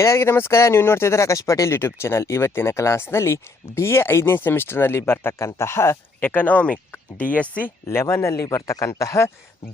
ಎಲ್ಲರಿಗೂ ನಮಸ್ಕಾರ. ನೀವು ನೋಡ್ತಿದ್ದೀರಾ ಆಕಾಶ್ ಪಾಟೀಲ್ ಯೂಟ್ಯೂಬ್ ಚಾನಲ್ ಇವತ್ತಿನ ಕ್ಲಾಸ್ನಲ್ಲಿ ಬಿ ಎ ಐದನೇ ಸೆಮಿಸ್ಟರ್ನಲ್ಲಿ ಬರ್ತಕ್ಕಂತಹ ಎಕನಾಮಿಕ್ ಡಿ ಎಸ್ ಸಿ ಲೆವೆನಲ್ಲಿ ಬರ್ತಕ್ಕಂತಹ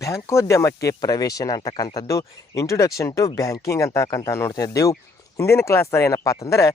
ಬ್ಯಾಂಕೋದ್ಯಮಕ್ಕೆ ಪ್ರವೇಶನ ಅಂತಕ್ಕಂಥದ್ದು ಇಂಟ್ರೊಡಕ್ಷನ್ ಟು ಬ್ಯಾಂಕಿಂಗ್ ಅಂತಕ್ಕಂಥ ನೋಡ್ತಿದ್ದೆವು. ಹಿಂದಿನ ಕ್ಲಾಸ್ನಲ್ಲಿ ಏನಪ್ಪ ಅಂತಂದರೆ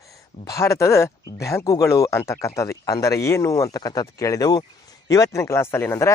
ಭಾರತದ ಬ್ಯಾಂಕುಗಳು ಅಂತಕ್ಕಂಥದ್ದು, ಅಂದರೆ ಏನು ಅಂತಕ್ಕಂಥದ್ದು ಕೇಳಿದೆವು. ಇವತ್ತಿನ ಕ್ಲಾಸ್ನಲ್ಲಿ ಏನಂದ್ರೆ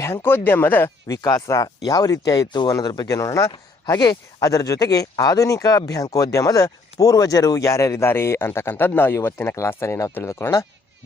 ಬ್ಯಾಂಕೋದ್ಯಮದ ವಿಕಾಸ ಯಾವ ರೀತಿ ಆಯಿತು ಅನ್ನೋದ್ರ ಬಗ್ಗೆ ನೋಡೋಣ. ಹಾಗೆ ಅದರ ಜೊತೆಗೆ ಆಧುನಿಕ ಬ್ಯಾಂಕೋದ್ಯಮದ ಪೂರ್ವಜರು ಯಾರ್ಯಾರಿದ್ದಾರೆ ಅಂತಕ್ಕಂಥದ್ದು ನಾವು ಇವತ್ತಿನ ಕ್ಲಾಸಲ್ಲಿ ನಾವು ತಿಳಿದುಕೊಳ್ಳೋಣ.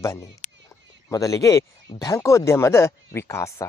ಬನ್ನಿ. ಮೊದಲಿಗೆ ಬ್ಯಾಂಕೋದ್ಯಮದ ವಿಕಾಸ.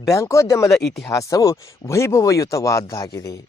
ಬ್ಯಾಂಕೋದ್ಯಮದ ಇತಿಹಾಸವು ವೈಭವಯುತವಾದ್ದಾಗಿದೆ.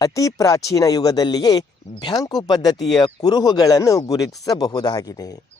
ಅತಿ ಪ್ರಾಚೀನ ಯುಗದಲ್ಲಿಯೇ ಬ್ಯಾಂಕು ಪದ್ಧತಿಯ ಕುರುಹುಗಳನ್ನು ಗುರುತಿಸಬಹುದಾಗಿದೆ.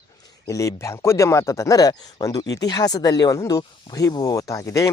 ಇಲ್ಲಿ ಬ್ಯಾಂಕೋದ್ಯಮ ಅಂತಂದ್ರೆ ಒಂದು ಇತಿಹಾಸದಲ್ಲಿ ಒಂದೊಂದು ವೈಭವತಾಗಿದೆ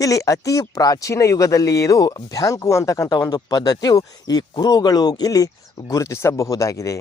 ಇಲ್ಲಿ ಅತಿ ಪ್ರಾಚೀನ ಯುಗದಲ್ಲಿ ಇದು ಬ್ಯಾಂಕು ಅಂತಕ್ಕಂಥ ಒಂದು ಪದ್ಧತಿಯು ಈ ಕುರುಗಳು ಇಲ್ಲಿ ಗುರುತಿಸಬಹುದಾಗಿದೆ.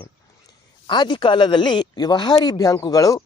ಆದಿಕಾಲದಲ್ಲಿ ವ್ಯವಹಾರಿ ಬ್ಯಾಂಕುಗಳು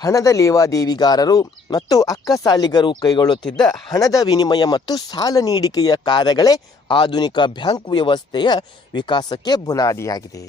ಹಣದ ಲೇವಾದೇವಿಗಾರರು ಮತ್ತು ಅಕ್ಕ ಸಾಲಿಗರು ಕೈಗೊಳ್ಳುತ್ತಿದ್ದ ಹಣದ ವಿನಿಮಯ ಮತ್ತು ಸಾಲ ನೀಡಿಕೆಯ ಕಾರ್ಯಗಳೇ ಆಧುನಿಕ ಬ್ಯಾಂಕ್ ವ್ಯವಸ್ಥೆಯ ವಿಕಾಸಕ್ಕೆ ಬುನಾದಿಯಾಗಿದೆ.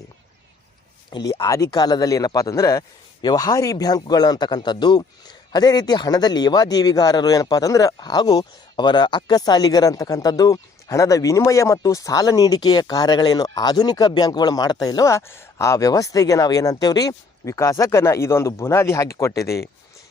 ಇಲ್ಲಿ ಆದಿಕಾಲದಲ್ಲಿ ಏನಪ್ಪ ಅಂತಂದ್ರೆ ವ್ಯವಹಾರಿ ಬ್ಯಾಂಕುಗಳು ಅಂತಕ್ಕಂಥದ್ದು, ಅದೇ ರೀತಿ ಹಣದ ಲೇವಾದೇವಿಗಾರರು ಏನಪ್ಪ ಅಂತಂದ್ರೆ, ಹಾಗೂ ಅವರ ಅಕ್ಕ ಸಾಲಿಗರ ಅಂತಕ್ಕಂಥದ್ದು, ಹಣದ ವಿನಿಮಯ ಮತ್ತು ಸಾಲ ನೀಡಿಕೆಯ ಕಾರ್ಯಗಳೇನು ಆಧುನಿಕ ಬ್ಯಾಂಕುಗಳು ಮಾಡ್ತಾ ಇಲ್ಲವ? ಆ ವ್ಯವಸ್ಥೆಗೆ ನಾವು ಏನಂತೇವ್ರಿ? ವಿಕಾಸಕನ ಇದೊಂದು ಬುನಾದಿ ಹಾಕಿಕೊಟ್ಟಿದೆ.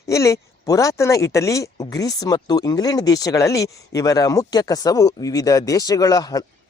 ಇಲ್ಲಿ ಪುರಾತನ ಇಟಲಿ, ಗ್ರೀಸ್ ಮತ್ತು ಇಂಗ್ಲೆಂಡ್ ದೇಶಗಳಲ್ಲಿ ಇವರ ಮುಖ್ಯ ಕಸವು ವಿವಿಧ ದೇಶಗಳ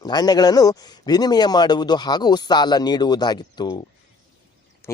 ನಾಣ್ಯಗಳನ್ನು ವಿನಿಮಯ ಮಾಡುವುದು ಹಾಗೂ ಸಾಲ ನೀಡುವುದಾಗಿತ್ತು.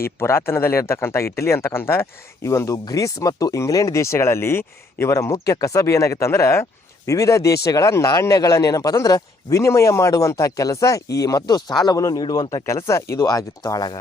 ಈ ಪುರಾತನದಲ್ಲಿರ್ತಕ್ಕಂಥ ಇಟಲಿ ಅಂತಕ್ಕಂಥ ಈ ಒಂದು ಗ್ರೀಸ್ ಮತ್ತು ಇಂಗ್ಲೆಂಡ್ ದೇಶಗಳಲ್ಲಿ ಇವರ ಮುಖ್ಯ ಕಸಬು ಏನಾಗಿತ್ತು ಅಂದ್ರೆ ವಿವಿಧ ದೇಶಗಳ ನಾಣ್ಯಗಳನ್ನು ಏನಪ್ಪ ಅಂದ್ರೆ ವಿನಿಮಯ ಮಾಡುವಂಥ ಕೆಲಸ ಈ ಮತ್ತು ಸಾಲವನ್ನು ನೀಡುವಂಥ ಕೆಲಸ ಇದು ಆಗಿತ್ತು ಆಳಾಗ.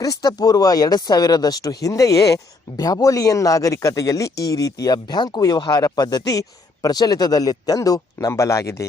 ಕ್ರಿಸ್ತಪೂರ್ವ ಎರಡು ಸಾವಿರದಷ್ಟು ಹಿಂದೆಯೇ ಬ್ಯಾಬೋಲಿಯನ್ ನಾಗರಿಕತೆಯಲ್ಲಿ ಈ ರೀತಿಯ ಬ್ಯಾಂಕ್ ವ್ಯವಹಾರ ಪದ್ಧತಿ ಪ್ರಚಲಿತದಲ್ಲಿತ್ತೆಂದು ನಂಬಲಾಗಿದೆ.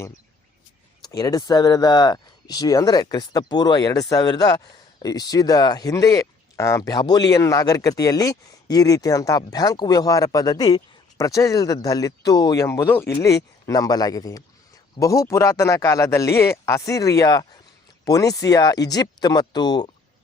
ಎರಡು ಸಾವಿರದ ಇಸ್ವಿ ಅಂದರೆ ಕ್ರಿಸ್ತಪೂರ್ವ ಎರಡು ಸಾವಿರದ ಇಸ್ವಿದ ಹಿಂದೆಯೇ ಬ್ಯಾಬೋಲಿಯನ್ ನಾಗರಿಕತೆಯಲ್ಲಿ ಈ ರೀತಿಯಂಥ ಬ್ಯಾಂಕ್ ವ್ಯವಹಾರ ಪದ್ಧತಿ ಪ್ರಚಲಿತದಲ್ಲಿತ್ತು ಎಂಬುದು ಇಲ್ಲಿ ನಂಬಲಾಗಿದೆ. ಬಹು ಪುರಾತನ ಕಾಲದಲ್ಲಿಯೇ ಅಸಿರಿಯಾ, ಪೊನಿಸಿಯಾ, ಈಜಿಪ್ಟ್ ಮತ್ತು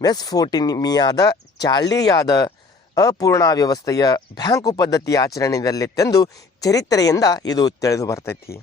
ಮೆಸ್ಫೋಟಿನಿಮಿಯಾದ ಚಾಲ್ಡಿಯಾದ ಅಪೂರ್ಣ ವ್ಯವಸ್ಥೆಯ ಬ್ಯಾಂಕು ಪದ್ಧತಿ ಆಚರಣೆಯಲ್ಲಿತ್ತೆಂದು ಚರಿತ್ರೆಯಿಂದ ಇದು ತಿಳಿದು ಬರ್ತೈತಿ.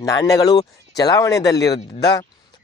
ನಾಣ್ಯಗಳು ಚಲಾವಣೆಯಲ್ಲಿದ್ದ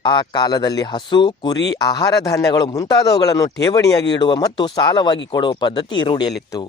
ಆ ಕಾಲದಲ್ಲಿ ಹಸು, ಕುರಿ, ಆಹಾರ ಧಾನ್ಯಗಳು ಮುಂತಾದವುಗಳನ್ನು ಠೇವಣಿಯಾಗಿ ಇಡುವ ಮತ್ತು ಸಾಲವಾಗಿ ಕೊಡುವ ಪದ್ಧತಿ ರೂಢಿಯಲ್ಲಿತ್ತು.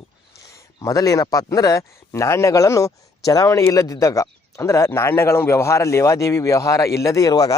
ಮೊದಲೇನಪ್ಪ ಅಂತಂದ್ರೆ, ನಾಣ್ಯಗಳನ್ನು ಚಲಾವಣೆ ಇಲ್ಲದಿದ್ದಾಗ, ಅಂದ್ರೆ ನಾಣ್ಯಗಳ ವ್ಯವಹಾರ, ಲೇವಾದೇವಿ ವ್ಯವಹಾರ ಇಲ್ಲದೇ ಇರುವಾಗ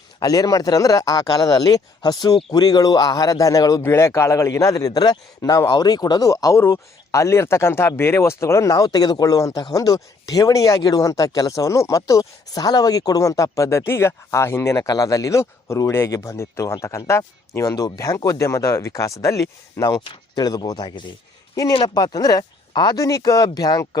ಅಲ್ಲಿ ಏನು ಮಾಡ್ತಾರೆ ಅಂದ್ರೆ, ಆ ಕಾಲದಲ್ಲಿ ಹಸು, ಕುರಿಗಳು, ಆಹಾರ ಧಾನ್ಯಗಳು ಬೇಳೆಕಾಳುಗಳು ಏನಾದರೂ ಇದ್ದರೆ ನಾವು ಅವ್ರಿಗೆ ಕೊಡೋದು, ಅವರು ಅಲ್ಲಿರ್ತಕ್ಕಂಥ ಬೇರೆ ವಸ್ತುಗಳನ್ನು ನಾವು ತೆಗೆದುಕೊಳ್ಳುವಂತಹ ಒಂದು ಠೇವಣಿಯಾಗಿಡುವಂಥ ಕೆಲಸವನ್ನು ಮತ್ತು ಸಾಲವಾಗಿ ಕೊಡುವಂಥ ಪದ್ಧತಿ ಈಗ ಆ ಹಿಂದಿನ ಕಾಲದಲ್ಲಿ ರೂಢಿಯಾಗಿ ಬಂದಿತ್ತು ಅಂತಕ್ಕಂಥ ಈ ಒಂದು ಬ್ಯಾಂಕೋದ್ಯಮದ ವಿಕಾಸದಲ್ಲಿ ನಾವು ತಿಳಿದುಬಹುದಾಗಿದೆ. ಇನ್ನೇನಪ್ಪ ಅಂತಂದ್ರೆ ಆಧುನಿಕ ಬ್ಯಾಂಕ್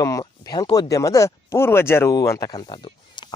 ಬ್ಯಾಂಕೋದ್ಯಮದ ಪೂರ್ವಜರು ಅಂತಕ್ಕಂಥದ್ದು.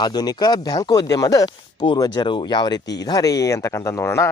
ಆಧುನಿಕ ಬ್ಯಾಂಕೋದ್ಯಮದ ಪೂರ್ವಜರು ಯಾವ ರೀತಿ ಇದ್ದಾರೆ ಅಂತಕ್ಕಂಥ ನೋಡೋಣ.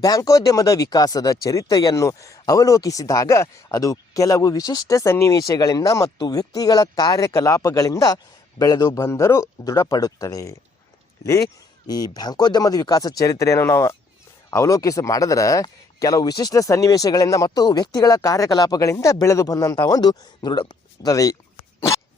ಬ್ಯಾಂಕೋದ್ಯಮದ ವಿಕಾಸದ ಚರಿತ್ರೆಯನ್ನು ಅವಲೋಕಿಸಿದಾಗ ಅದು ಕೆಲವು ವಿಶಿಷ್ಟ ಸನ್ನಿವೇಶಗಳಿಂದ ಮತ್ತು ವ್ಯಕ್ತಿಗಳ ಕಾರ್ಯಕಲಾಪಗಳಿಂದ ಬೆಳೆದು ಬಂದರೂ ದೃಢಪಡುತ್ತದೆ. ಇಲ್ಲಿ ಈ ಬ್ಯಾಂಕೋದ್ಯಮದ ವಿಕಾಸ ಚರಿತ್ರೆಯನ್ನು ನಾವು ಅವಲೋಕಿಸಿ ಮಾಡಿದ್ರೆ ಕೆಲವು ವಿಶಿಷ್ಟ ಸನ್ನಿವೇಶಗಳಿಂದ ಮತ್ತು ವ್ಯಕ್ತಿಗಳ ಕಾರ್ಯಕಲಾಪಗಳಿಂದ ಬೆಳೆದು ಬಂದಂಥ ಒಂದು ದೃಢಪಡುತ್ತದೆ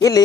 ಇಲ್ಲಿ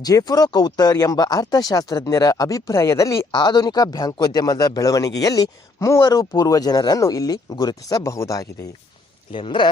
ಜೆಫ್ರೋ ಕೌತರ್ ಎಂಬ ಅರ್ಥಶಾಸ್ತ್ರಜ್ಞರ ಅಭಿಪ್ರಾಯದಲ್ಲಿ ಆಧುನಿಕ ಬ್ಯಾಂಕೋದ್ಯಮದ ಬೆಳವಣಿಗೆಯಲ್ಲಿ ಮೂವರು ಪೂರ್ವಜನರನ್ನು ಇಲ್ಲಿ ಗುರುತಿಸಬಹುದಾಗಿದೆ. ಇಲ್ಲಿ ಅಂದ್ರೆ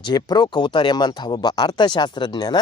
ಜೆಫ್ರೋ ಕೌತರ್ ಎಂಬಂತಹ ಒಬ್ಬ ಅರ್ಥಶಾಸ್ತ್ರಜ್ಞನ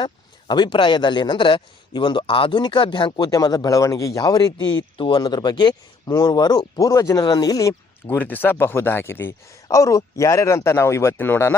ಅಭಿಪ್ರಾಯದಲ್ಲಿ ಏನಂದ್ರೆ ಈ ಒಂದು ಆಧುನಿಕ ಬ್ಯಾಂಕೋದ್ಯಮದ ಬೆಳವಣಿಗೆ ಯಾವ ರೀತಿ ಇತ್ತು ಅನ್ನೋದ್ರ ಬಗ್ಗೆ ಮೂವರು ಪೂರ್ವಜನರನ್ನು ಇಲ್ಲಿ ಗುರುತಿಸಬಹುದಾಗಿದೆ. ಅವರು ಯಾರ್ಯಾರಂತ ನಾವು ಇವತ್ತು ನೋಡೋಣ.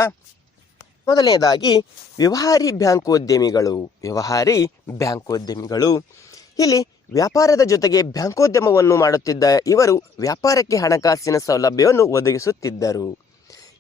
ಮೊದಲನೇದಾಗಿ ವ್ಯವಹಾರಿ ಬ್ಯಾಂಕೋದ್ಯಮಿಗಳು. ವ್ಯವಹಾರಿ ಬ್ಯಾಂಕೋದ್ಯಮಿಗಳು. ಇಲ್ಲಿ ವ್ಯಾಪಾರದ ಜೊತೆಗೆ ಬ್ಯಾಂಕೋದ್ಯಮವನ್ನು ಮಾಡುತ್ತಿದ್ದ ಇವರು ವ್ಯಾಪಾರಕ್ಕೆ ಹಣಕಾಸಿನ ಸೌಲಭ್ಯವನ್ನು ಒದಗಿಸುತ್ತಿದ್ದರು.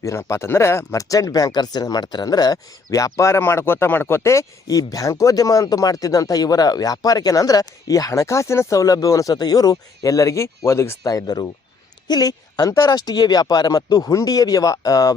ಏನಪ್ಪ ಅಂತಂದ್ರೆ ಮರ್ಚೆಂಟ್ ಬ್ಯಾಂಕರ್ಸ್ ಏನು ಮಾಡ್ತಾರೆ ಅಂದ್ರೆ, ವ್ಯಾಪಾರ ಮಾಡ್ಕೋತಾ ಮಾಡ್ಕೋತೆ ಈ ಬ್ಯಾಂಕೋದ್ಯಮ ಅಂತ ಮಾಡ್ತಿದ್ದಂಥ ಇವರ ವ್ಯಾಪಾರಕ್ಕೆ ಏನಂದ್ರೆ, ಈ ಹಣಕಾಸಿನ ಸೌಲಭ್ಯವನ್ನು ಸತ ಇವರು ಎಲ್ಲರಿಗೆ ಒದಗಿಸ್ತಾ ಇದ್ದರು. ಇಲ್ಲಿ ಅಂತಾರಾಷ್ಟ್ರೀಯ ವ್ಯಾಪಾರ ಮತ್ತು ಹುಂಡಿಯ ವ್ಯವ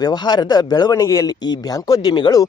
ವ್ಯವಹಾರದ ಬೆಳವಣಿಗೆಯಲ್ಲಿ ಈ ಬ್ಯಾಂಕೋದ್ಯಮಿಗಳು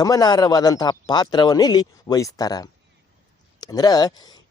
ಗಮನಾರ್ಹವಾದಂತಹ ಪಾತ್ರವನ್ನು ಇಲ್ಲಿ ವಹಿಸ್ತಾರೆ. ಅಂದ್ರೆ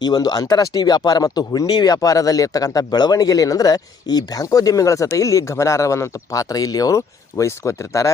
ಈ ಒಂದು ಅಂತಾರಾಷ್ಟ್ರೀಯ ವ್ಯಾಪಾರ ಮತ್ತು ಹುಂಡಿ ವ್ಯಾಪಾರದಲ್ಲಿ ಇರ್ತಕ್ಕಂಥ ಬೆಳವಣಿಗೆಯಲ್ಲಿ ಏನಂದ್ರೆ ಈ ಬ್ಯಾಂಕೋದ್ಯಮಿಗಳ ಸತ ಇಲ್ಲಿ ಗಮನಾರ್ಹವಾದಂಥ ಪಾತ್ರ ಇಲ್ಲಿ ಅವರು ವಹಿಸ್ಕೊತಿರ್ತಾರೆ.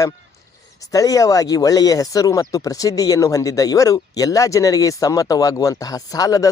ಸ್ಥಳೀಯವಾಗಿ ಒಳ್ಳೆಯ ಹೆಸರು ಮತ್ತು ಪ್ರಸಿದ್ಧಿಯನ್ನು ಹೊಂದಿದ್ದ ಇವರು ಎಲ್ಲ ಜನರಿಗೆ ಸಮ್ಮತವಾಗುವಂತಹ ಸಾಲದ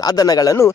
ಸಾಧನಗಳನ್ನು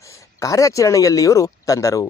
ಕಾರ್ಯಾಚರಣೆಯಲ್ಲಿ ಇವರು ತಂದರು.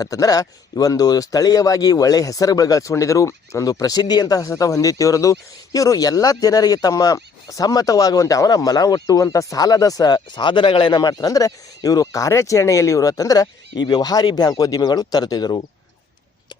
ಅಂತಂದ್ರೆ, ಈ ಒಂದು ಸ್ಥಳೀಯವಾಗಿ ಒಳ್ಳೆಯ ಹೆಸರು ಗಳಿಸ್ಕೊಂಡಿದ್ದರು, ಒಂದು ಪ್ರಸಿದ್ಧಿಯಂತಹ ಸತ ಹೊಂದಿತ್ತಿರೋದು ಇವರು ಎಲ್ಲ ಜನರಿಗೆ ತಮ್ಮ ಸಮ್ಮತವಾಗುವಂತೆ ಅವರ ಮನ ಒಟ್ಟುವಂಥ ಸಾಲದ ಸ ಸಾಧನಗಳೇನು ಮಾಡ್ತಾರೆ. ಅಂದರೆ, ಇವರು ಕಾರ್ಯಾಚರಣೆಯಲ್ಲಿ ಇವರು ಅಂತಂದ್ರೆ, ಈ ವ್ಯವಹಾರಿ ಬ್ಯಾಂಕೋದ್ಯಮಿಗಳು ತರುತ್ತಿದ್ದರು.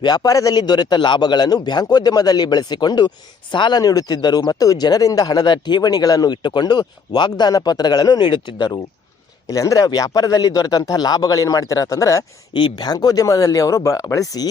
ವ್ಯಾಪಾರದಲ್ಲಿ ದೊರೆತ ಲಾಭಗಳನ್ನು ಬ್ಯಾಂಕೋದ್ಯಮದಲ್ಲಿ ಬಳಸಿಕೊಂಡು ಸಾಲ ನೀಡುತ್ತಿದ್ದರು ಮತ್ತು ಜನರಿಂದ ಹಣದ ಠೇವಣಿಗಳನ್ನು ಇಟ್ಟುಕೊಂಡು ವಾಗ್ದಾನ ಪತ್ರಗಳನ್ನು ನೀಡುತ್ತಿದ್ದರು. ಇಲ್ಲಿ ಅಂದರೆ ವ್ಯಾಪಾರದಲ್ಲಿ ದೊರೆತಂತಹ ಲಾಭಗಳೇನು ಮಾಡ್ತೀರ ಅಂತಂದ್ರೆ, ಈ ಬ್ಯಾಂಕೋದ್ಯಮದಲ್ಲಿ ಅವರು ಬ, ಬಳಸಿ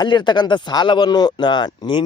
ಅಲ್ಲಿರ್ತಕ್ಕಂಥ ಸಾಲವನ್ನು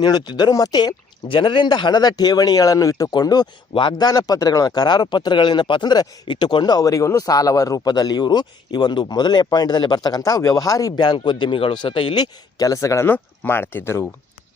ನೀಡುತ್ತಿದ್ದರು ಮತ್ತು ಜನರಿಂದ ಹಣದ ಠೇವಣಿಗಳನ್ನು ಇಟ್ಟುಕೊಂಡು ವಾಗ್ದಾನ ಪತ್ರಗಳನ್ನು, ಕರಾರು ಪತ್ರಗಳನ್ನಪ್ಪ ಅಂತಂದ್ರೆ ಇಟ್ಟುಕೊಂಡು ಅವರಿಗೆ ಒಂದು ಸಾಲವ ರೂಪದಲ್ಲಿ ಇವರು ಈ ಒಂದು ಮೊದಲನೇ ಪಾಯಿಂಟ್ದಲ್ಲಿ ಬರ್ತಕ್ಕಂಥ ವ್ಯವಹಾರಿ ಬ್ಯಾಂಕೋದ್ಯಮಿಗಳು ಸಹಿತ ಇಲ್ಲಿ ಕೆಲಸಗಳನ್ನು ಮಾಡ್ತಿದ್ದರು.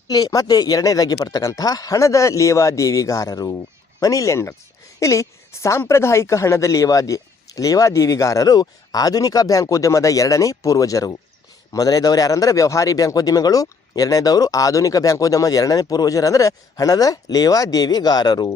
ಇಲ್ಲಿ ಮತ್ತೆ ಎರಡನೇದಾಗಿ ಬರ್ತಕ್ಕಂತಹ ಹಣದ ಲೇವಾದೇವಿಗಾರರು. ಮನಿ ಲೆಂಡರ್ಸ್. ಇಲ್ಲಿ ಸಾಂಪ್ರದಾಯಿಕ ಹಣದ ಲೇವಾದೇ ಲೇವಾದೇವಿಗಾರರು ಆಧುನಿಕ ಬ್ಯಾಂಕೋದ್ಯಮದ ಎರಡನೇ ಪೂರ್ವಜರು. ಮೊದಲನೇದವರು ಯಾರಂದ್ರೆ ವ್ಯವಹಾರಿ ಬ್ಯಾಂಕೋದ್ಯಮಿಗಳು, ಎರಡನೇದವರು ಆಧುನಿಕ ಬ್ಯಾಂಕೋದ್ಯಮದ ಎರಡನೇ ಪೂರ್ವಜರು ಅಂದರೆ ಹಣದ ಲೇವಾದೇವಿಗಾರರು.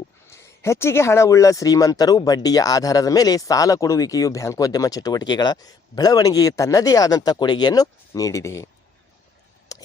ಹೆಚ್ಚಿಗೆ ಹಣವುಳ್ಳ ಶ್ರೀಮಂತರು ಬಡ್ಡಿಯ ಆಧಾರದ ಮೇಲೆ ಸಾಲ ಕೊಡುವಿಕೆಯು ಬ್ಯಾಂಕೋದ್ಯಮ ಚಟುವಟಿಕೆಗಳ ಬೆಳವಣಿಗೆಗೆ ತನ್ನದೇ ಆದಂಥ ಕೊಡುಗೆಯನ್ನು ನೀಡಿದೆ.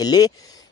ಇಲ್ಲಿ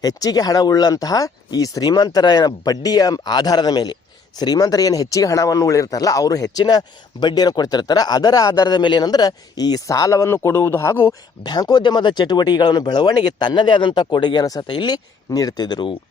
ಹೆಚ್ಚಿಗೆ ಹಣವುಳ್ಳಂತಹ ಈ ಶ್ರೀಮಂತರ ಬಡ್ಡಿಯ ಆಧಾರದ ಮೇಲೆ ಶ್ರೀಮಂತರು ಏನು ಹೆಚ್ಚಿಗೆ ಹಣವನ್ನು ಉಳಿರ್ತಾರಲ್ಲ, ಅವರು ಹೆಚ್ಚಿನ ಬಡ್ಡಿಯನ್ನು ಕೊಡ್ತಿರ್ತಾರೆ. ಅದರ ಆಧಾರದ ಮೇಲೆ ಏನಂದ್ರೆ, ಈ ಸಾಲವನ್ನು ಕೊಡುವುದು ಹಾಗೂ ಬ್ಯಾಂಕೋದ್ಯಮದ ಚಟುವಟಿಕೆಗಳನ್ನು ಬೆಳವಣಿಗೆ ತನ್ನದೇ ಆದಂಥ ಕೊಡುಗೆಯನ್ನು ಸಹ ಇಲ್ಲಿ ನೀಡ್ತಿದ್ದರು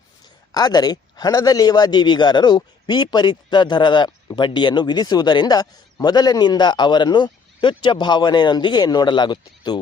ಆದರೆ, ಹಣದ ಲೇವಾದೇವಿಗಾರರು ವಿಪರೀತ ದರದ ಬಡ್ಡಿಯನ್ನು ವಿಧಿಸುವುದರಿಂದ ಮೊದಲಿನಿಂದ ಅವರನ್ನು ತುಚ್ಛ ಭಾವನೆಯೊಂದಿಗೆ ನೋಡಲಾಗುತ್ತಿತ್ತು.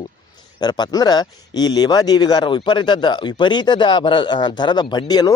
ಯಾರಪ್ಪ ಅಂತಂದ್ರೆ, ಈ ಲೇವಾದೇವಿಗಾರರ ವಿಪರೀತದ ವಿಪರೀತದ ಬರ ದರದ ಬಡ್ಡಿಯನ್ನು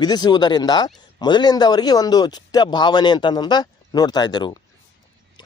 ವಿಧಿಸುವುದರಿಂದ ಮೊದಲಿನಿಂದ ಅವರಿಗೆ ಒಂದು ಚಿತ್ತ ಭಾವನೆ ಅಂತಂದ ನೋಡ್ತಾ ಇದ್ದರು.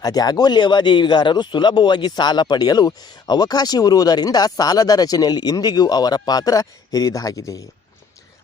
ಅದ್ಯಾಗೋ ಲೇವಾದೇವಿಗಾರರು ಸುಲಭವಾಗಿ ಸಾಲ ಪಡೆಯಲು ಅವಕಾಶ ಇರುವುದರಿಂದ ಸಾಲದ ರಚನೆಯಲ್ಲಿ ಇಂದಿಗೂ ಅವರ ಪಾತ್ರ ಹಿರಿದಾಗಿದೆ.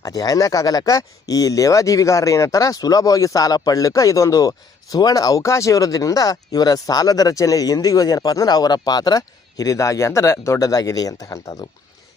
ಅದೇನಕ್ಕಾಗಲಕ್ಕ ಈ ಲೇವಾದೇವಿಗಾರರು ಏನಂತಾರ, ಸುಲಭವಾಗಿ ಸಾಲ ಪಡ್ಲಿಕ್ಕೆ ಇದೊಂದು ಸುವರ್ಣ ಅವಕಾಶ ಇರೋದ್ರಿಂದ ಇವರ ಸಾಲದ ರಚನೆ ಎಂದಿಗೂ ಏನಪ್ಪ ಅಂದ್ರೆ ಅವರ ಪಾತ್ರ ಹಿರಿದಾಗಿ ಅಂದ್ರೆ ದೊಡ್ಡದಾಗಿದೆ ಅಂತಕ್ಕಂಥದ್ದು.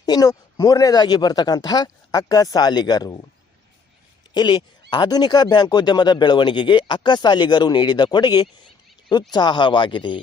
ಇನ್ನು ಮೂರನೇದಾಗಿ ಬರ್ತಕ್ಕಂತಹ ಅಕ್ಕ ಸಾಲಿಗರು ಇಲ್ಲಿ ಆಧುನಿಕ ಬ್ಯಾಂಕೋದ್ಯಮದ ಬೆಳವಣಿಗೆಗೆ ಅಕ್ಕಸಾಲಿಗರು ನೀಡಿದ ಕೊಡುಗೆ ಉತ್ಸಾಹವಾಗಿದೆ.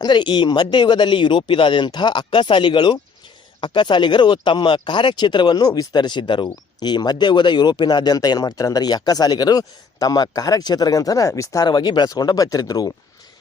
ಅಂದರೆ ಈ ಮಧ್ಯಯುಗದಲ್ಲಿ ಯುರೋಪಿಯಾದಂತಹ ಅಕ್ಕಸಾಲಿಗಳು, ಅಕ್ಕಸಾಲಿಗರು ತಮ್ಮ ಕಾರ್ಯಕ್ಷೇತ್ರವನ್ನು ವಿಸ್ತರಿಸಿದ್ದರು. ಈ ಮಧ್ಯಯುಗದ ಯುರೋಪಿನಾದ್ಯಂತ ಏನು ಮಾಡ್ತಾರೆ ಅಂದರೆ ಈ ಅಕ್ಕಸಾಲಿಗರು ತಮ್ಮ ಕಾರ್ಯಕ್ಷೇತ್ರಗಂತ ವಿಸ್ತಾರವಾಗಿ ಬೆಳೆಸ್ಕೊಂಡು ಬರ್ತಿದ್ದರು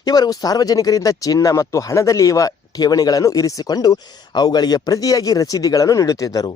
ಇವರು ಸಾರ್ವಜನಿಕರಿಂದ ಚಿನ್ನ ಮತ್ತು ಹಣದಲ್ಲಿ ಇವ ಠೇವಣಿಗಳನ್ನು ಇರಿಸಿಕೊಂಡು ಅವುಗಳಿಗೆ ಪ್ರತಿಯಾಗಿ ರಸೀದಿಗಳನ್ನು ನೀಡುತ್ತಿದ್ದರು.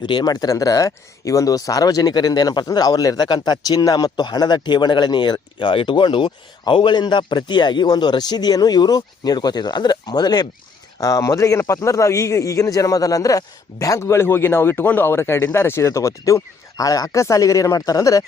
ಇವ್ರು ಏನು ಮಾಡ್ತಾರೆ ಅಂದ್ರೆ, ಈ ಒಂದು ಸಾರ್ವಜನಿಕರಿಂದ ಏನಪ್ಪ ಅಂತಂದ್ರೆ ಅವರಲ್ಲಿ ಇರ್ತಕ್ಕಂಥ ಚಿನ್ನ ಮತ್ತು ಹಣದ ಠೇವಣಿಗಳನ್ನು ಇಟ್ಕೊಂಡು ಅವುಗಳಿಂದ ಪ್ರತಿಯಾಗಿ ಒಂದು ರಸೀದಿಯನ್ನು ಇವರು ನೀಡ್ಕೋತಿದ್ರು. ಅಂದ್ರೆ ಮೊದಲೇ ಮೊದಲಿಗೆ ಏನಪ್ಪ ಅಂತಂದ್ರೆ ನಾವು ಈಗ, ಈಗಿನ ಜನ್ಮದಲ್ಲ ಅಂದ್ರೆ ಬ್ಯಾಂಕ್ಗಳಿಗೆ ಹೋಗಿ ನಾವು ಇಟ್ಕೊಂಡು ಅವರ ಕಡೆಯಿಂದ ರಸೀದಿ ತೊಗೋತಿದ್ದೆವು ಆ ಅಕ್ಕ ಸಾಲಿಗರು ಏನು ಮಾಡ್ತಾರೆ ಅಂದ್ರೆ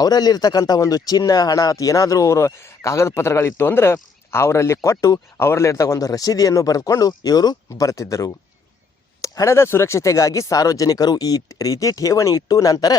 ಅವರಲ್ಲಿರ್ತಕ್ಕಂಥ ಒಂದು ಚಿನ್ನ, ಹಣ ಅಥವಾ ಏನಾದರೂ ಅವರು ಕಾಗದ ಪತ್ರಗಳಿತ್ತು ಅಂದ್ರೆ ಅವರಲ್ಲಿ ಕೊಟ್ಟು ಅವರಲ್ಲಿರ್ತಕ್ಕಂಥ ರಸೀದಿಯನ್ನು ಬರೆದುಕೊಂಡು ಇವರು ಬರ್ತಿದ್ದರು. ಹಣದ ಸುರಕ್ಷತೆಗಾಗಿ ಸಾರ್ವಜನಿಕರು ಈ ರೀತಿ ಠೇವಣಿ ಇಟ್ಟು ನಂತರ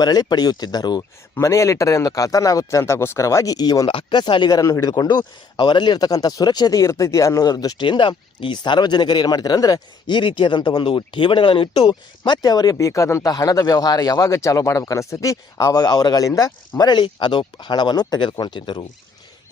ಮರಳಿ ಪಡೆಯುತ್ತಿದ್ದರು. ಮನೆಯಲ್ಲಿಟ್ಟರೆ ಒಂದು ಕಳ್ತನಾಗುತ್ತೆ ಅಂತಕ್ಕೋಸ್ಕರವಾಗಿ ಈ ಒಂದು ಅಕ್ಕ ಸಾಲಿಗರನ್ನು ಹಿಡಿದುಕೊಂಡು ಅವರಲ್ಲಿ ಇರ್ತಕ್ಕಂಥ ಸುರಕ್ಷತೆ ಇರ್ತೈತಿ ಅನ್ನೋ ದೃಷ್ಟಿಯಿಂದ ಈ ಸಾರ್ವಜನಿಕರು ಏನು ಮಾಡ್ತಾರೆ ಅಂದರೆ ಈ ರೀತಿಯಾದಂಥ ಒಂದು ಠೇವಣಿಗಳನ್ನು ಇಟ್ಟು ಮತ್ತೆ ಅವರಿಗೆ ಬೇಕಾದಂಥ ಹಣದ ವ್ಯವಹಾರ ಯಾವಾಗ ಚಾಲೂ ಮಾಡಬೇಕು ಅನಿಸ್ತೈತಿ ಆವಾಗ ಅವರುಗಳಿಂದ ಮರಳಿ ಅದು ಹಣವನ್ನು ತೆಗೆದುಕೊಳ್ತಿದ್ದರು.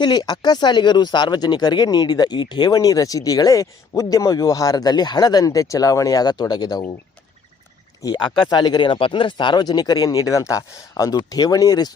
ಇಲ್ಲಿ ಅಕ್ಕಸಾಲಿಗರು ಸಾರ್ವಜನಿಕರಿಗೆ ನೀಡಿದ ಈ ಠೇವಣಿ ರಸೀದಿಗಳೇ ಉದ್ಯಮ ವ್ಯವಹಾರದಲ್ಲಿ ಹಣದಂತೆ ಚಲಾವಣೆಯಾಗತೊಡಗಿದವು. ಈ ಅಕ್ಕಸಾಲಿಗರು ಏನಪ್ಪ ಅಂತಂದರೆ ಸಾರ್ವಜನಿಕರಿಗೆ ನೀಡಿದಂಥ ಒಂದು ಠೇವಣಿ ರಿಸ್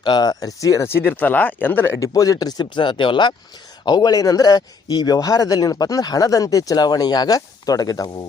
ರಿಸಿ ರಸೀದಿ ಇರ್ತಲ್ಲ ಅಂದ್ರೆ ಡಿಪಾಸಿಟ್ ರಿಸಿಪ್ಟ್ಸ್ ಅಂತೇವಲ್ಲ, ಅವುಗಳೇನಂದ್ರೆ ಈ ವ್ಯವಹಾರದಲ್ಲಿ ಏನಪ್ಪ ಅಂತಂದ್ರೆ ಹಣದಂತೆ ಚಲಾವಣೆಯಾಗ ತೊಡಗಿದವು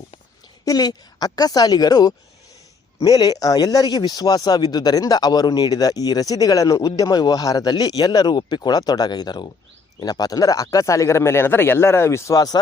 ಇಲ್ಲಿ ಅಕ್ಕಸಾಲಿಗರು ಮೇಲೆ ಎಲ್ಲರಿಗೆ ವಿಶ್ವಾಸವಿದ್ದುದರಿಂದ ಅವರು ನೀಡಿದ ಈ ರಸೀದಿಗಳನ್ನು ಉದ್ಯಮ ವ್ಯವಹಾರದಲ್ಲಿ ಎಲ್ಲರೂ ಒಪ್ಪಿಕೊಳ್ಳತೊಡಗಿದರು. ಏನಪ್ಪ ಅಂತಂದ್ರೆ, ಅಕ್ಕ ಸಾಲಿಗರ ಮೇಲೆ ಏನಂದ್ರೆ, ಎಲ್ಲರ ವಿಶ್ವಾಸ,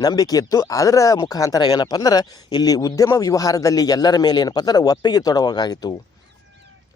ನಂಬಿಕೆ ಇತ್ತು. ಅದರ ಮುಖಾಂತರ ಏನಪ್ಪ ಅಂದ್ರೆ, ಇಲ್ಲಿ ಉದ್ಯಮ ವ್ಯವಹಾರದಲ್ಲಿ ಎಲ್ಲರ ಮೇಲೆ ಏನಪ್ಪ ಅಂದ್ರೆ, ಒಪ್ಪಿಗೆ ತೊಡಗಾಗಿತ್ತು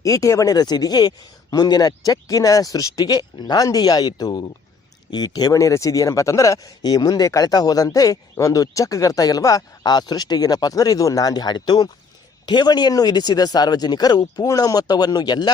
ಈ ಠೇವಣಿ ರಸೀದಿಗೆ ಮುಂದಿನ ಚೆಕ್ಕಿನ ಸೃಷ್ಟಿಗೆ ನಾಂದಿಯಾಯಿತು. ಈ ಠೇವಣಿ ರಸೀದಿ ಏನಪ್ಪ ಅಂತಂದ್ರೆ, ಈ ಮುಂದೆ ಕಳಿತಾ ಹೋದಂತೆ ಒಂದು ಚೆಕ್ ಇಲ್ವಾ, ಆ ಸೃಷ್ಟಿಗೆ ಏನಪ್ಪ ಅಂತಂದ್ರೆ, ಇದು ನಾಂದಿ ಹಾಡಿತು ಠೇವಣಿಯನ್ನು ಇರಿಸಿದ ಸಾರ್ವಜನಿಕರು ಪೂರ್ಣ ಮೊತ್ತವನ್ನು ಎಲ್ಲ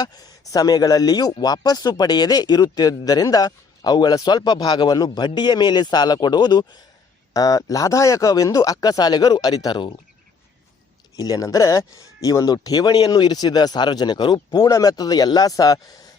ಸಮಯಗಳಲ್ಲಿಯೂ ವಾಪಸ್ಸು ಪಡೆಯದೇ ಇರುತ್ತಿದ್ದರಿಂದ ಅವುಗಳ ಸ್ವಲ್ಪ ಭಾಗವನ್ನು ಬಡ್ಡಿಯ ಮೇಲೆ ಸಾಲ ಕೊಡುವುದು ಲಾಭದಾಯಕವೆಂದು ಲಾಭದಾಯಕವೆಂದು ಅಕ್ಕಸಾಲಿಗರು ಅರಿತರು. ಇಲ್ಲೇನಂದ್ರೆ ಈ ಒಂದು ಠೇವಣಿಯನ್ನು ಇರಿಸಿದ ಸಾರ್ವಜನಿಕರು ಪೂರ್ಣ ಮೊತ್ತದ ಎಲ್ಲ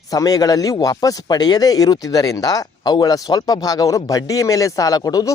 ಸಮಯಗಳಲ್ಲಿ ವಾಪಸ್ ಪಡೆಯದೇ ಇರುತ್ತಿದ್ದರಿಂದ ಅವುಗಳ ಸ್ವಲ್ಪ ಭಾಗವನ್ನು ಬಡ್ಡಿಯ ಮೇಲೆ ಸಾಲ ಕೊಡುವುದು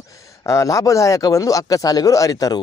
ಲಾಭದಾಯಕವೆಂದು ಲಾಭದಾಯಕವೆಂದು ಅಕ್ಕಸಾಲಿಗರು ಅರಿತರು.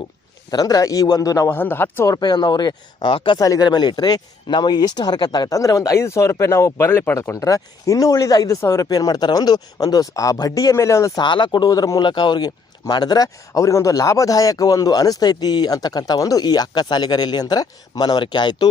ಅಂದ್ರೆ ಈ ಒಂದು ನಾವು ಒಂದು ಹತ್ತು ಸಾವಿರ ರೂಪಾಯಿಯನ್ನು ಅವರಿಗೆ ಅಕ್ಕಸಾಲಿಗರ ಮೇಲೆ ಇಟ್ಟರೆ ನಮಗೆ ಎಷ್ಟು ಹರಕತ್ತಾಗುತ್ತೆ? ಅಂದರೆ ಒಂದು ಐದು ಸಾವಿರ ರೂಪಾಯಿ ನಾವು ಬರಲಿ ಪಡೆದುಕೊಂಡ್ರೆ ಇನ್ನೂ ಉಳಿದ ಐದು ಸಾವಿರ ರೂಪಾಯಿ ಏನು ಮಾಡ್ತಾರೆ? ಒಂದು ಒಂದು ಆ ಬಡ್ಡಿಯ ಮೇಲೆ ಒಂದು ಸಾಲ ಕೊಡುವುದರ ಮೂಲಕ ಅವ್ರಿಗೆ ಮಾಡಿದ್ರೆ ಅವರಿಗೊಂದು ಲಾಭದಾಯಕ ಒಂದು ಅನಿಸ್ತೈತಿ ಅಂತಕ್ಕಂಥ ಒಂದು ಈ ಅಕ್ಕ ಸಾಲಿಗರಲ್ಲಿ ಅಂತಾರೆ? ಮನವರಿಕೆ ಆಯಿತು.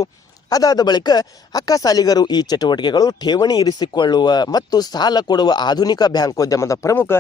ಅದಾದ ಬಳಿಕ ಅಕ್ಕ ಸಾಲಿಗರು ಈ ಚಟುವಟಿಕೆಗಳು ಠೇವಣಿ ಇರಿಸಿಕೊಳ್ಳುವ ಮತ್ತು ಸಾಲ ಕೊಡುವ ಆಧುನಿಕ ಬ್ಯಾಂಕೋದ್ಯಮದ ಪ್ರಮುಖ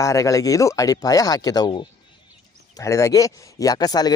ಕಾರ್ಯಗಳಿಗೆ ಇದು ಅಡಿಪಾಯ ಹಾಕಿದವು. ಹಳೆದಾಗೆ ಈ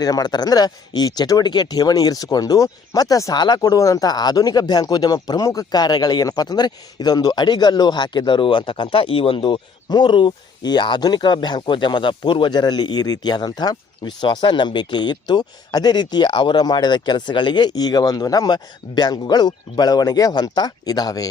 ಏನು ಮಾಡ್ತಾರೆ ಅಂದ್ರೆ ಈ ಚಟುವಟಿಕೆ ಠೇವಣಿ ಇರಿಸಿಕೊಂಡು ಮತ್ತು ಸಾಲ ಕೊಡುವಂಥ ಆಧುನಿಕ ಬ್ಯಾಂಕೋದ್ಯಮ ಪ್ರಮುಖ ಕಾರ್ಯಗಳು ಏನಪ್ಪ ಅಂತಂದರೆ ಇದೊಂದು ಅಡಿಗಲ್ಲು ಹಾಕಿದರು ಅಂತಕ್ಕಂಥ ಈ ಒಂದು ಮೂರು ಈ ಆಧುನಿಕ ಬ್ಯಾಂಕೋದ್ಯಮದ ಪೂರ್ವಜರಲ್ಲಿ ಈ ರೀತಿಯಾದಂಥ ವಿಶ್ವಾಸ, ನಂಬಿಕೆ ಇತ್ತು. ಅದೇ ರೀತಿ ಅವರ ಮಾಡಿದ ಕೆಲಸಗಳಿಗೆ ಈಗ ಒಂದು ನಮ್ಮ ಬ್ಯಾಂಕುಗಳು ಬೆಳವಣಿಗೆ ಹೊಂತ ಇದ್ದಾವೆ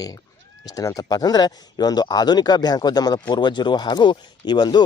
ಇಷ್ಟೇನಂತಪ್ಪ ಅಂತಂದ್ರೆ ಈ ಒಂದು ಆಧುನಿಕ ಬ್ಯಾಂಕೋದ್ಯಮದ ಪೂರ್ವಜರು ಹಾಗೂ ಈ ಒಂದು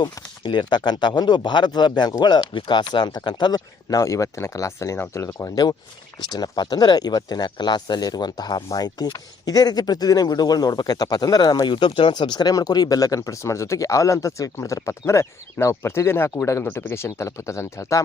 ಇಲ್ಲಿರ್ತಕ್ಕಂಥ ಒಂದು ಭಾರತದ ಬ್ಯಾಂಕುಗಳ ವಿಕಾಸ ಅಂತಕ್ಕಂಥದ್ದು ನಾವು ಇವತ್ತಿನ ಕ್ಲಾಸಲ್ಲಿ ನಾವು ತಿಳಿದುಕೊಂಡೆವು. ಇಷ್ಟೇನಪ್ಪ ಅಂತಂದ್ರೆ ಇವತ್ತಿನ ಕ್ಲಾಸಲ್ಲಿ ಇರುವಂತಹ ಮಾಹಿತಿ. ಇದೇ ರೀತಿ ಪ್ರತಿದಿನ ವಿಡಿಯೋಗಳು ನೋಡ್ಬೇಕಾಯ್ತಪ್ಪ ಅಂತಂದ್ರೆ ನಮ್ಮ ಯೂಟ್ಯೂಬ್ ಚಾನಲ್ ಸಬ್ಸ್ಕ್ರೈಬ್ ಮಾಡ್ಕೊರಿ ಬೆಲ್ಲಕನ್ ಪ್ರೆಸ್ ಮಾಡೋ ಜೊತೆಗೆ ಆಲ್ ಅಂತ ಸೆಲೆಕ್ಟ್ ಮಾಡ್ತಾರಪ್ಪ ಅಂತಂದ್ರೆ ನಾವು ಪ್ರತಿದಿನ ಹಾಕೋ ವಿಡಿಯೋಗಳ ನೋಟಿಫಿಕೇಶನ್ ತಲುಪುತ್ತದೆ ಅಂತ ಹೇಳ್ತಾ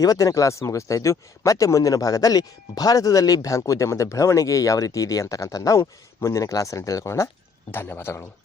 ಇವತ್ತಿನ ಕ್ಲಾಸ್ ಮುಗಿಸ್ತಾ ಇದ್ದು ಮತ್ತೆ ಮುಂದಿನ ಭಾಗದಲ್ಲಿ ಭಾರತದಲ್ಲಿ ಬ್ಯಾಂಕ್ ಉದ್ಯಮದ ಬೆಳವಣಿಗೆ ಯಾವ ರೀತಿ ಇದೆ ಅಂತಕ್ಕಂಥ ನಾವು ಮುಂದಿನ ಕ್ಲಾಸಲ್ಲಿ ತಿಳ್ಕೊಳ್ಳೋಣ ಧನ್ಯವಾದಗಳು.